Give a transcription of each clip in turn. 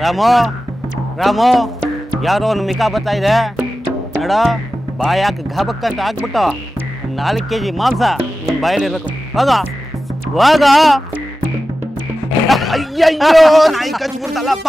ರಾಮು ರಾಮು ಯಾರೋ ಒಂದು ಮಿಕಾ ಬರ್ತಾ ಇದೆ. ನೋಡ ಬಾಯಾಕ ಘಬಕ್ಕಂತ ಹಾಕ್ಬಿಟ್ಟು ನಾಲ್ಕು ಕೆ ಜಿ ಮಾಂಸ ನಿಮ್ಮ ಬಾಯಲ್ಲಿರ್ಬೇಕು ಹೋಗ ಹೋಗ. ಅಯ್ಯಯ್ಯೋ ನಾಯಿ ಕಚ್ಬಿಡ್ತಲ್ಲಪ್ಪ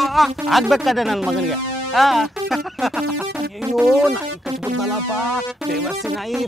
ಆಗ್ಬೇಕಾದೆ ನನ್ನ ಮಗನಿಗೆ. ಅಯ್ಯೋ ನಾಯಿ ಕಚ್ಬಿಡ್ತಲ್ಲಪ್ಪ ನಾಯಿ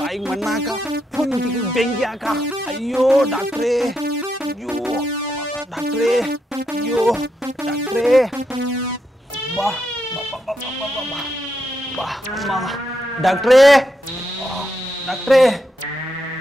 ಬಾಯಿಗೆ ಮಣ್ಣಾಕ ಫು ನಿಂತಿಗೆ ಬೆಂಕಿ ಹಾಕ. ಅಯ್ಯೋ ಡಾಕ್ಟ್ರೇ. ಅಯ್ಯೋ. ಡಾಕ್ಟ್ರೇ ಅಯ್ಯೋ ಡಾಕ್ಟ್ರೇ ಬಾ ಬಾ ಬಾ ಬಾ ಬಾ ಬಾ ಬಾ ಡಾಕ್ಟ್ರೇ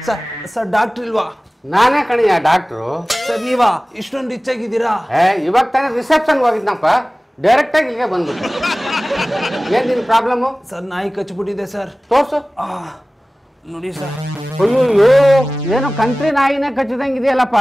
ಸರ್ ಸರ್ ಡಾಕ್ಟ್ರ್ ಇಲ್ವಾ? ನಾನೇ ಕಣಿಯ ಡಾಕ್ಟ್ರು ಸರ್ ನೀವಾ? ಇಷ್ಟೊಂದು ರಿಚ್ ಆಗಿದ್ದೀರಾ? ಏ ಇವಾಗ ತಾನೇ ರಿಸೆಪ್ಷನ್ಗೆ ಹೋಗಿದ್ನಪ್ಪ. ಡೈರೆಕ್ಟಾಗಿ ಇಲ್ಲಿಗೆ ಬಂದ್ಬಿಟ್ಟು ಏನು ನಿನ್ನ ಪ್ರಾಬ್ಲಮ್ಮು ಸರ್ ನಾಯಿ ಕಚ್ಚಿಬಿಟ್ಟಿದೆ ಸರ್ ತೋರ್ಸು. ಆ ನೋಡಿ ಸರ್. ಅಯ್ಯೋ ಏನು ಕಂತ್ರಿ ನಾಯಿನೇ ಕಚ್ಚಿದಂಗಿದೆಯಲ್ಲಪ್ಪ?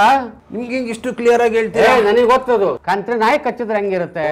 ನಿಮ್ಗೆ ಹಿಂಗೆ ಇಷ್ಟು ಕ್ಲಿಯರ್ ಆಗಿ ಹೇಳ್ತೀರಾ? ನನಗೆ ಗೊತ್ತದು. ಕಂತ್ರಿ ನಾಯಿ ಕಚ್ಚಿದ್ರೆ ಹಂಗಿರುತ್ತೆ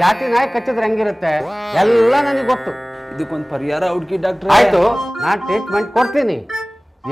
ಜಾತಿ ನಾಯಿ ಕಚ್ಚಿದ್ರೆ ಹಂಗಿರುತ್ತೆ ಎಲ್ಲ ನನಗೆ ಗೊತ್ತು. ಇದಕ್ಕೊಂದು ಪರಿಹಾರ ಹುಡುಕಿ ಡಾಕ್ಟರ್. ಆಯ್ತು ನಾನ್ ಟ್ರೀಟ್ಮೆಂಟ್ ಕೊಡ್ತೀನಿ.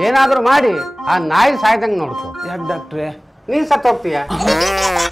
ಏನಾದ್ರೂ ಮಾಡಿ ಆ ನಾಯಿ ಸಾಯ್ದಂಗೆ ನೋಡ್ತು ಯಾಕೆ ಡಾಕ್ಟ್ರೆ? ನೀನ್ ಸತ್ತೋಗ್ತೀಯ?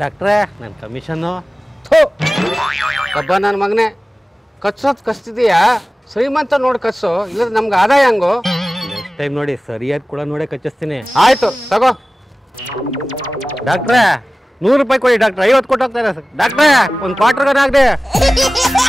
ಡಾಕ್ಟ್ರೇ ನನ್ನ ಕಮಿಷನ್ನು ಕಬ್ಬ ನನ್ನ ಮಗನೇ ಕಚ್ಚೋದ್ ಕಚ್ತಿದೀಯಾ? ಶ್ರೀಮಂತ ನೋಡಿ ಕಚ್ಚು ಇಲ್ಲದ್ರೆ ನಮ್ಗೆ ಆದಾಯ ಹಂಗು? ನೆಕ್ಸ್ಟ್ ಟೈಮ್ ನೋಡಿ ಸರಿಯಾಗಿ ಕೂಡ ನೋಡಿ ಕಚ್ಚಿಸ್ತೀನಿ. ಆಯಿತು ತಗೋ. ಡಾಕ್ಟ್ರೇ ನೂರು ರೂಪಾಯಿ ಕೊಡಿ ಡಾಕ್ಟ್ರೆ ಐವತ್ತು ಕೊಟ್ಟು ಹೋಗ್ತಾರೆ ಡಾಕ್ಟ್ರೇ ಒಂದು ಕ್ವಾರ್ಟರ್ಗನಾಗದೆ